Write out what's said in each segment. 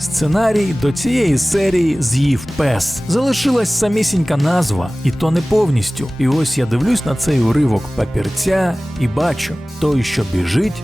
Сценарій до цієї серії з'їв пес. Залишилась самісінька назва, і то не повністю. І ось я дивлюсь на цей уривок папірця і бачу, той, що біжить.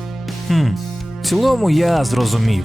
Хм, в цілому я зрозумів.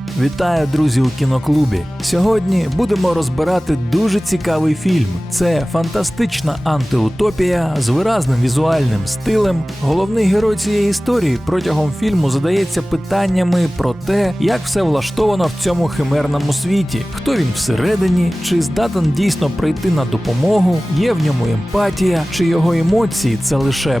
Вітаю, друзі, у кіноклубі. Сьогодні будемо розбирати дуже цікавий фільм. Це фантастична антиутопія з виразним візуальним стилем. Головний герой цієї історії протягом фільму задається питаннями про те, як все влаштовано в цьому химерному світі, хто він всередині, чи здатен дійсно прийти на допомогу, є в ньому емпатія, чи його емоції це лише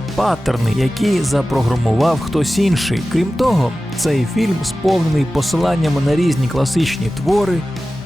паттерни, які запрограмував хтось інший. Крім того, цей фільм сповнений посиланнями на різні класичні твори.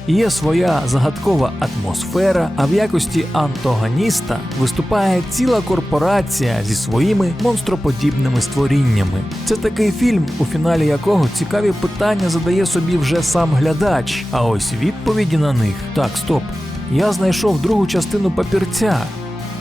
Є своя загадкова атмосфера, а в якості антагоніста виступає ціла корпорація зі своїми монстроподібними створіннями. Це такий фільм, у фіналі якого цікаві питання задає собі вже сам глядач. А ось відповіді на них. Так, стоп. Я знайшов другу частину папірця.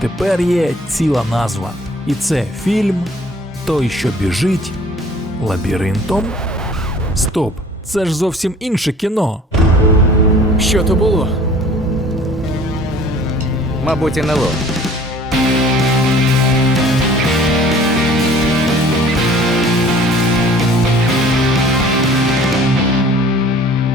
Тепер є ціла назва. І це фільм Той, що біжить лабіринтом. Стоп, це ж зовсім інше кіно. Що то було? Мабуть, НЛО.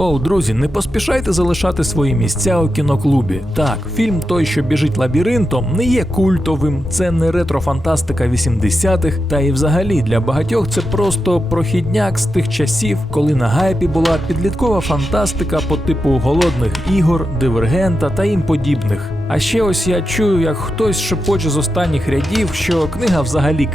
Оу, друзі, не поспішайте залишати свої місця у кіноклубі. Так, фільм Той, що біжить лабіринтом, не є культовим, це не ретрофантастика 80-х, та і взагалі для багатьох це просто прохідняк з тих часів, коли на гайпі була підліткова фантастика по типу голодних ігор, дивергента та їм подібних. А ще ось я чую, як хтось шепоче з останніх рядів, що книга взагалі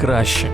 краще.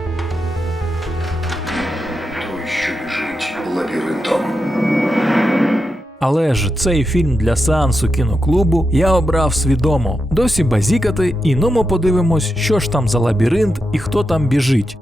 Але ж цей фільм для сеансу кіноклубу я обрав свідомо. Досі базікати, і нумо подивимось, що ж там за лабіринт і хто там біжить.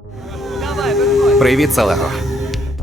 Привіт, Салего.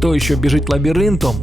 Той, що біжить лабіринтом,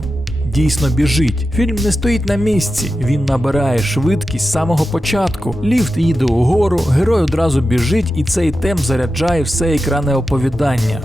дійсно біжить. Фільм не стоїть на місці, він набирає швидкість з самого початку. Ліфт їде угору, герой одразу біжить, і цей темп заряджає все екране оповідання.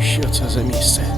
Що це за місце?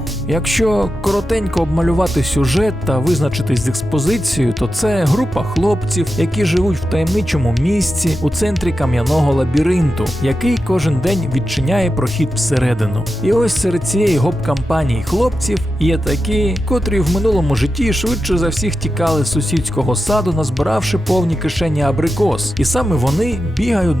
Якщо коротенько обмалювати сюжет та визначитись з експозицією, то це група хлопців, які живуть в таємничому місці у центрі кам'яного лабіринту, який кожен день відчиняє прохід всередину. І ось серед цієї гоп-кампанії хлопців є такі, котрі в минулому житті швидше за всіх тікали з сусідського саду, назбиравши повні кишені абрикос, і саме вони бігають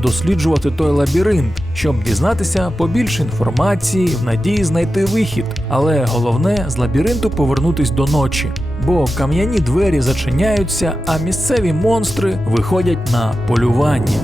досліджувати той лабіринт, щоб дізнатися побільше інформації в надії знайти вихід. Але головне з лабіринту повернутись до ночі. Бо кам'яні двері зачиняються, а місцеві монстри виходять на полювання.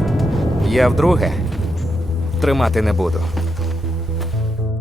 Я вдруге тримати не буду.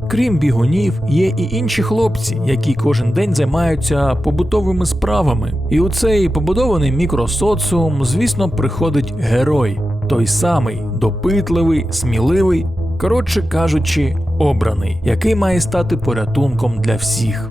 Крім бігунів, є і інші хлопці, які кожен день займаються побутовими справами. І у цей побудований мікросоціум, звісно, приходить герой, той самий допитливий, сміливий, коротше кажучи, обраний, який має стати порятунком для всіх.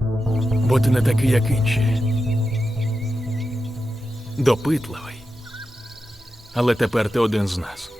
Бо ти не такий, як інші. Допитливий. Але тепер ти один з нас.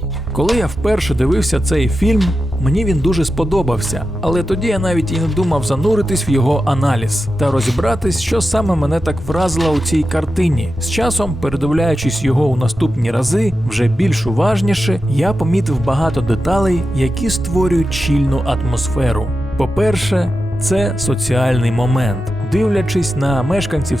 Коли я вперше дивився цей фільм, мені він дуже сподобався, але тоді я навіть і не думав зануритись в його аналіз та розібратись, що саме мене так вразило у цій картині. З часом, передивляючись його у наступні рази, вже більш уважніше, я помітив багато деталей, які створюють щільну атмосферу. По-перше, це соціальний момент. Дивлячись на мешканців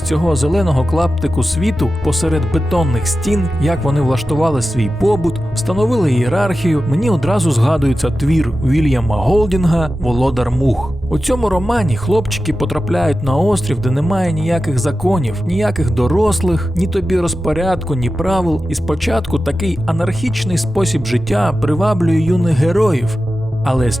цього зеленого клаптику світу посеред бетонних стін, як вони влаштували свій побут, встановили ієрархію, мені одразу згадується твір Вільяма Голдінга Володар Мух. У цьому романі хлопчики потрапляють на острів, де немає ніяких законів, ніяких дорослих, ні тобі розпорядку, ні правил. І спочатку такий анархічний спосіб життя приваблює юних героїв. Але з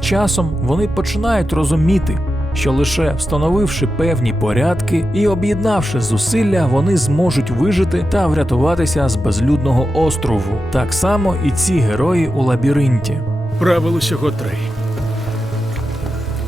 часом вони починають розуміти, що лише встановивши певні порядки і об'єднавши зусилля, вони зможуть вижити та врятуватися з безлюдного острову. Так само і ці герої у лабіринті. Правил усього три.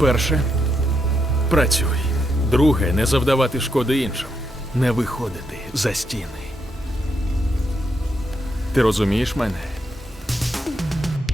Перше працюй. Друге не завдавати шкоди іншим. Не виходити за стіни. Ти розумієш мене?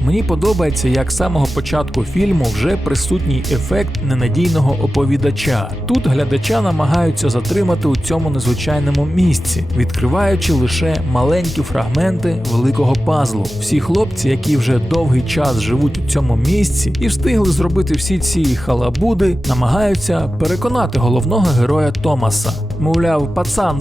Мені подобається, як з самого початку фільму вже присутній ефект ненадійного оповідача. Тут глядача намагаються затримати у цьому незвичайному місці, відкриваючи лише маленькі фрагменти великого пазлу. Всі хлопці, які вже довгий час живуть у цьому місці і встигли зробити всі ці халабуди, намагаються переконати головного героя Томаса. Мовляв, пацан,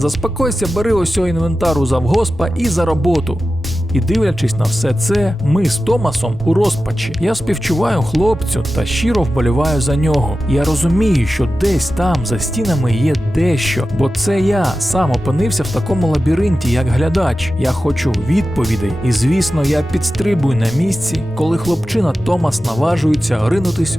заспокойся, бери ось цього інвентару завгоспа і за роботу. І дивлячись на все це, ми з Томасом у розпачі. Я співчуваю хлопцю та щиро вболіваю за нього. Я розумію, що десь там за стінами є дещо, бо це я сам опинився в такому лабіринті, як глядач. Я хочу відповідей, і звісно, я підстрибую на місці, коли хлопчина Томас наважується ринутись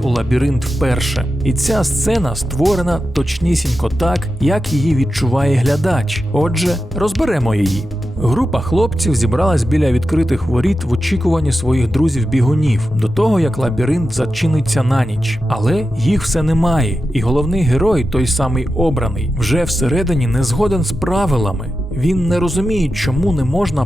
у лабіринт вперше. І ця сцена створена точнісінько так, як її відчуває глядач. Отже, розберемо її. Група хлопців зібралась біля відкритих воріт в очікуванні своїх друзів-бігунів до того, як лабіринт зачиниться на ніч. Але їх все немає, і головний герой, той самий обраний, вже всередині не згоден з правилами. Він не розуміє, чому не можна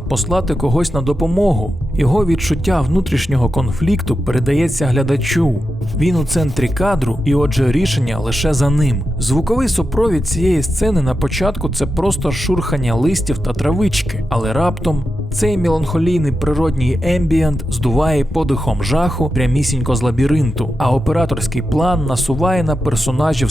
послати когось на допомогу. Його відчуття внутрішнього конфлікту передається глядачу. Він у центрі кадру, і отже, рішення лише за ним. Звуковий супровід цієї сцени на початку це просто шурхання листів та травички, але раптом цей меланхолійний природній ембієнт здуває подихом жаху прямісінько з лабіринту, а операторський план насуває на персонажів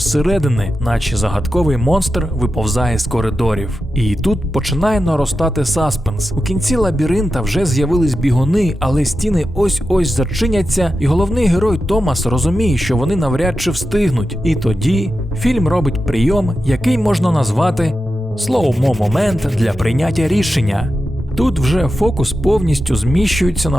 зсередини, наче загадковий монстр виповзає з коридорів. І тут починає наростати саспенс. У кінці лабіринта вже з'явились бігуни, але стіни ось-ось зачиняться, і головний герой Томас розуміє, що вони навряд чи встигнуть. І тоді фільм робить прийом, який можна назвати слоумо момент для прийняття рішення. Тут вже фокус повністю зміщується на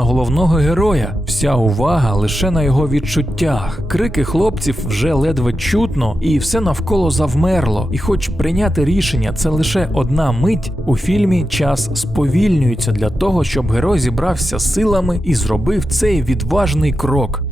головного героя, вся увага лише на його відчуттях. Крики хлопців вже ледве чутно, і все навколо завмерло. І хоч прийняти рішення це лише одна мить, у фільмі час сповільнюється для того, щоб герой зібрався силами і зробив цей відважний крок.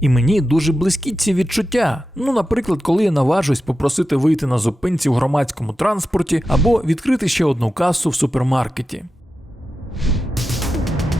І мені дуже близькі ці відчуття. Ну, наприклад, коли я наважусь попросити вийти на зупинці в громадському транспорті або відкрити ще одну касу в супермаркеті.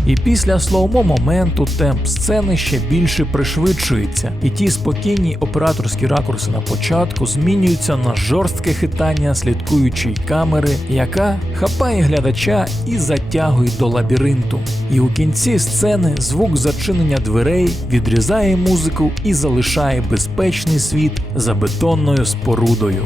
І після слоумо моменту темп сцени ще більше пришвидшується, і ті спокійні операторські ракурси на початку змінюються на жорстке хитання слідкуючої камери, яка хапає глядача і затягує до лабіринту. І у кінці сцени звук зачинення дверей відрізає музику і залишає безпечний світ за бетонною спорудою.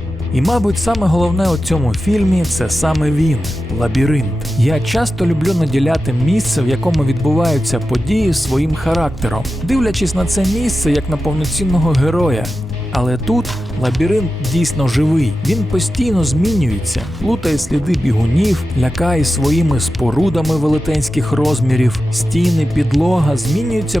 І, мабуть, саме головне у цьому фільмі це саме він лабіринт. Я часто люблю наділяти місце, в якому відбуваються події своїм характером, дивлячись на це місце як на повноцінного героя. Але тут лабіринт дійсно живий. Він постійно змінюється, плутає сліди бігунів, лякає своїми спорудами велетенських розмірів, стіни, підлога змінюються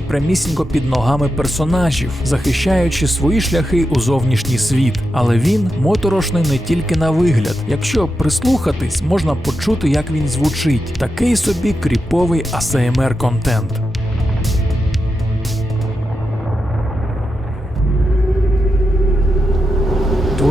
прямісінько під ногами персонажів, захищаючи свої шляхи у зовнішній світ. Але він моторошний не тільки на вигляд. Якщо прислухатись, можна почути, як він звучить. Такий собі кріповий ASMR контент.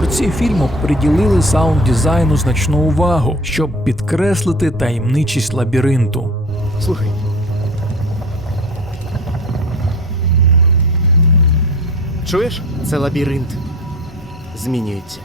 Творці фільму приділили саунд дизайну значну увагу, щоб підкреслити таємничість лабіринту. Слухай. Чуєш? Це лабіринт. Змінюється.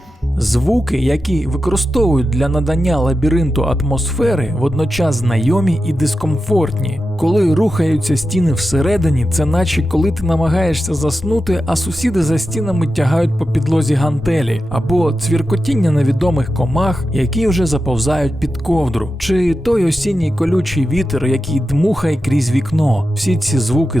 Звуки, які використовують для надання лабіринту атмосфери, водночас знайомі і дискомфортні. Коли рухаються стіни всередині, це наче коли ти намагаєшся заснути, а сусіди за стінами тягають по підлозі гантелі, або цвіркотіння невідомих комах, які вже заповзають під ковдру, чи той осінній колючий вітер, який дмухає крізь вікно. Всі ці звуки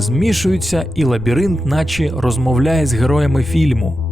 змішуються, і лабіринт, наче розмовляє з героями фільму.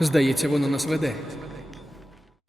Здається, воно нас веде.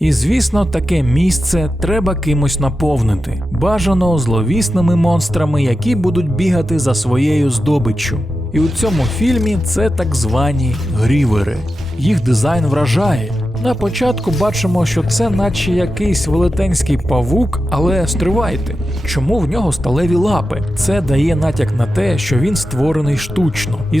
І звісно, таке місце треба кимось наповнити, бажано зловісними монстрами, які будуть бігати за своєю здобиччю. І у цьому фільмі це так звані грівери. Їх дизайн вражає. На початку бачимо, що це наче якийсь велетенський павук, але стривайте, чому в нього сталеві лапи? Це дає натяк на те, що він створений штучно. І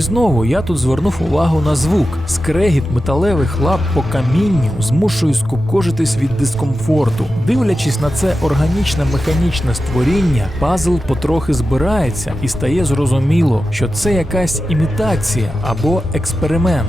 знову я тут звернув увагу на звук. Скрегіт металевих лап по камінню змушує скукожитись від дискомфорту. Дивлячись на це органічне механічне створіння, пазл потрохи збирається і стає зрозуміло, що це якась імітація або експеримент.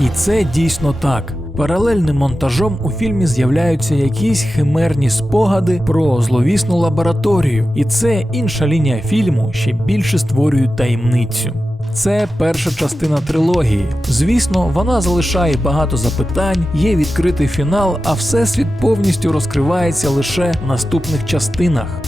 І це дійсно так. Паралельним монтажом у фільмі з'являються якісь химерні спогади про зловісну лабораторію, і це інша лінія фільму ще більше створює таємницю. Це перша частина трилогії. Звісно, вона залишає багато запитань, є відкритий фінал, а всесвіт повністю розкривається лише в наступних частинах.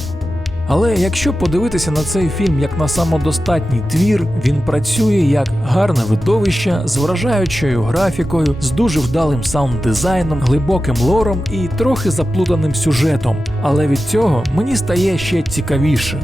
Але якщо подивитися на цей фільм як на самодостатній твір, він працює як гарне видовище з вражаючою графікою, з дуже вдалим саунд-дизайном, глибоким лором і трохи заплутаним сюжетом. Але від цього мені стає ще цікавіше.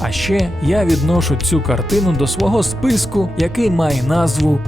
А ще я відношу цю картину до свого списку, який має назву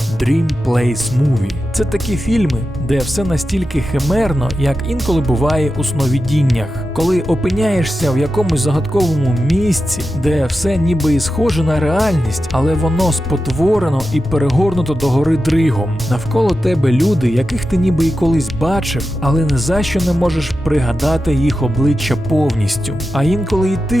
Dream Place Movie. Це такі фільми, де все настільки химерно, як інколи буває у сновидіннях, коли опиняєшся в якомусь загадковому місці, де все ніби і схоже на реальність, але воно спотворено і перегорнуто догори дригом. Навколо тебе люди, яких ти ніби і колись бачив, але не за що не можеш пригадати їх обличчя повністю. А інколи і ти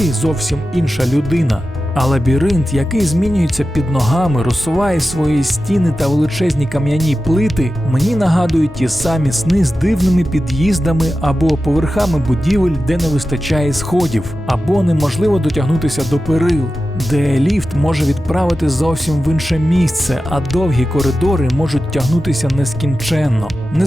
зовсім інша людина. А лабіринт, який змінюється під ногами, розсуває свої стіни та величезні кам'яні плити, мені нагадують ті самі сни з дивними під'їздами або поверхами будівель, де не вистачає сходів, або неможливо дотягнутися до перил, де ліфт може відправити зовсім в інше місце, а довгі коридори можуть тягнутися нескінченно. Не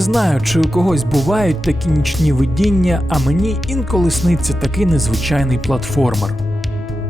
знаю, чи у когось бувають такі нічні видіння, а мені інколи сниться такий незвичайний платформер.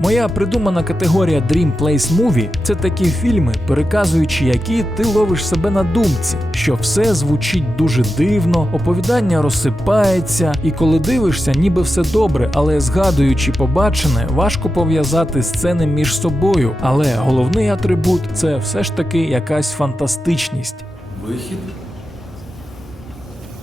Моя придумана категорія Dream Place Movie – це такі фільми, переказуючи які ти ловиш себе на думці, що все звучить дуже дивно, оповідання розсипається, і коли дивишся, ніби все добре, але згадуючи побачене, важко пов'язати сцени між собою. Але головний атрибут це все ж таки якась фантастичність. Вихід?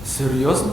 Серйозно?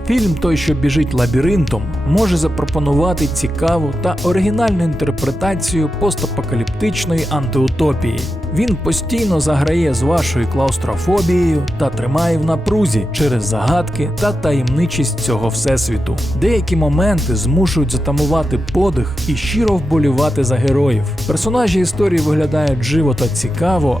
Фільм Той, що біжить лабіринтом, може запропонувати цікаву та оригінальну інтерпретацію постапокаліптичної антиутопії. Він постійно заграє з вашою клаустрофобією та тримає в напрузі через загадки та таємничість цього всесвіту. Деякі моменти змушують затамувати подих і щиро вболівати за героїв. Персонажі історії виглядають живо та цікаво,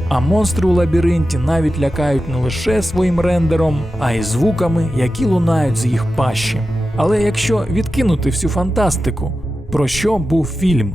а монстри у лабіринті навіть лякають не лише своїм рендером, а й звуками, які лунають з їх пащі. Але якщо відкинути всю фантастику, про що був фільм?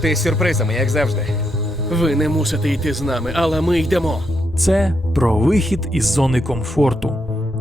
Ти з сюрпризами, як завжди. Ви не мусите йти з нами, але ми йдемо. Це про вихід із зони комфорту.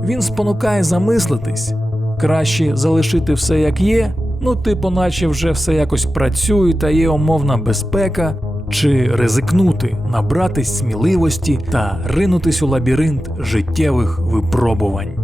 Він спонукає замислитись. Краще залишити все як є, ну, типу, наче вже все якось працює та є умовна безпека, чи ризикнути, набратись сміливості та ринутись у лабіринт життєвих випробувань.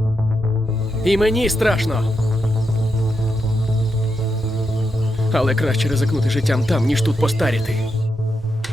І мені страшно. Але краще ризикнути життям там, ніж тут постаріти.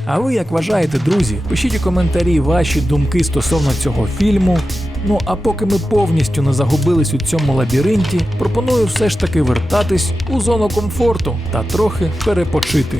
А ви як вважаєте, друзі? Пишіть у коментарі ваші думки стосовно цього фільму. Ну а поки ми повністю не загубились у цьому лабіринті, пропоную все ж таки вертатись у зону комфорту та трохи перепочити.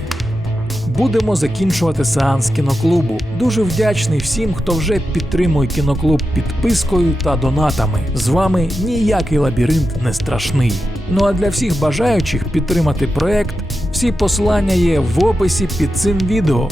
Будемо закінчувати сеанс кіноклубу. Дуже вдячний всім, хто вже підтримує кіноклуб підпискою та донатами. З вами ніякий лабіринт не страшний. Ну а для всіх бажаючих підтримати проект, всі посилання є в описі під цим відео.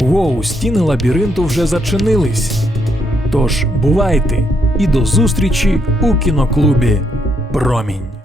Воу, стіни лабіринту вже зачинились. Тож бувайте і до зустрічі у кіноклубі Промінь.